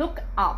look up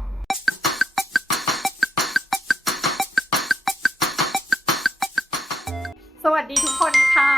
สวัสดีทุกคนค่ะ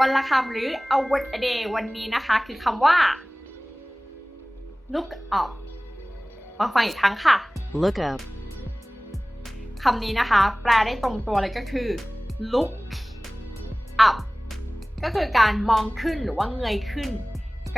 วันละคำหรือ a word a day วันนี้นะคะ คือคำว่า look up มาฟังอีกครั้งค่ะ Look up. คำนี้นะคะ แปลได้ตรงตัวเลยก็คือ look up ก็คือการมองขึ้นหรือว่าเงยขึ้น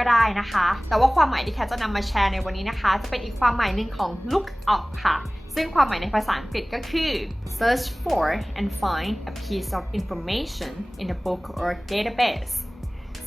ก็ได้นะคะ แต่ว่าความหมายที่แคทจะนำมาแชร์ในวันนี้นะคะ จะเป็นอีกความหมายหนึ่งของ look up ค่ะ ซึ่งความหมายในภาษาอังกฤษก็คือ search for and find a piece of information in a book or database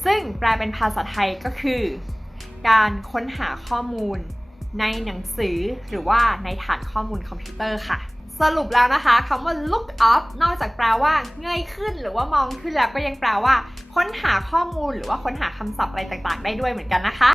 ซึ่งแปลเป็นภาษาไทยก็คือ การค้นหาข้อมูลในหนังสือหรือว่าในฐานข้อมูลคอมพิวเตอร์ค่ะ สรุปแล้วนะคะคำว่า look up นอกจากแปลว่าเงยขึ้นหรือว่ามองขึ้นแล้วก็ยังแปลว่า ค้นหาข้อมูลหรือว่าค้นหาคำศัพท์อะไรต่างๆ ได้ด้วยเหมือนกันนะคะ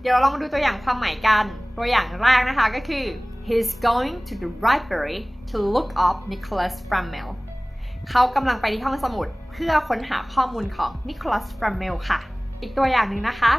เดี๋ยวเราลองมาดูตัวอย่างความหมายกัน ตัวอย่างแรกนะคะก็คือ he's going to the library to look up Nicholas Flamel เขากำลังไปที่ห้องสมุดเพื่อค้นหาข้อมูลของ Nicholas Flamel ค่ะ อีกตัวอย่างหนึ่งนะคะ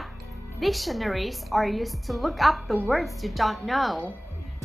Dictionaries are used to look up the words you don't know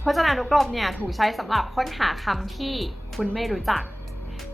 พจนานุกรมเนี่ยถูกใช้สำหรับค้นหาคำที่คุณไม่รู้จัก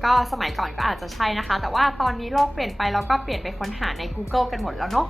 ก็สมัยก่อนก็อาจจะใช่นะคะ แต่ว่าตอนนี้โลกเปลี่ยนไปเราก็เปลี่ยนไปค้นหาใน Google กันหมดแล้วเนาะ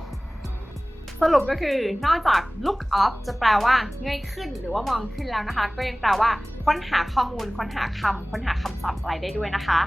สรุปก็คือนอกจาก look up จะแปลว่าเงยขึ้นหรือว่ามองขึ้นแล้วนะคะ ก็ยังแปลว่าค้นหาข้อมูล ค้นหาคำค้นหาคำศัพท์อะไรได้ด้วยนะคะ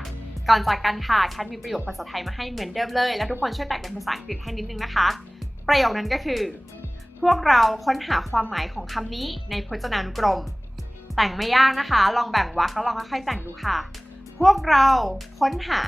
ก่อนจากกันค่ะแคทมีประโยคภาษาไทยมาให้เหมือนเดิมเลย แล้วทุกคนช่วยแต่งเป็นภาษาอังกฤษให้นิดนึงนะคะ ประโยคนั้นก็คือ พวกเราค้นหาความหมายของคำนี้ในพจนานุกรม แต่งไม่ยากนะคะ ลองแบ่งวรรคแล้วลองค่อยๆแต่งดูค่ะ พวกเราค้นหา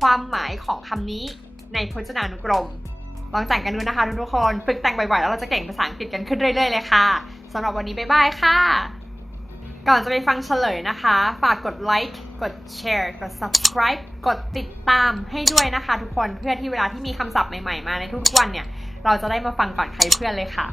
ความหมายของคำนี้ในพจนานุกรม ลองแต่งกันดูนะคะทุกๆคน ฝึกแต่งบ่อยๆ แล้วเราจะเก่งภาษาอังกฤษกันขึ้นเรื่อยๆเลยค่ะสำหรับวันนี้บ๊ายบายค่ะ ก่อนจะไปฟังเฉลยนะคะ ฝากกดไลค์ กดแชร์ กด subscribe กดติดตามให้ด้วยนะคะทุกคน เพื่อที่เวลาที่มีคำศัพท์ใหม่ๆ มาในทุกๆวันเนี่ย เราจะได้มาฟังก่อนใครเพื่อนเลยค่ะ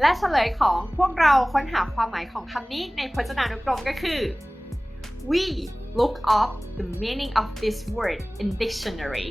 และเฉลยของพวกเราค้นหาความหมายของคำนี้ในพจนานุกรมก็คือ we look up the meaning of this word in dictionary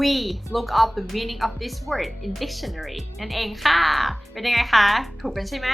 we look up the meaning of this word in dictionary นั่นเองค่ะ เป็นยังไงคะ ถูกกันใช่ไหม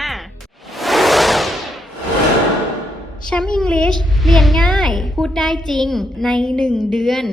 แชมป์อังกฤษเรียนง่าย พูดได้จริงใน 1 เดือน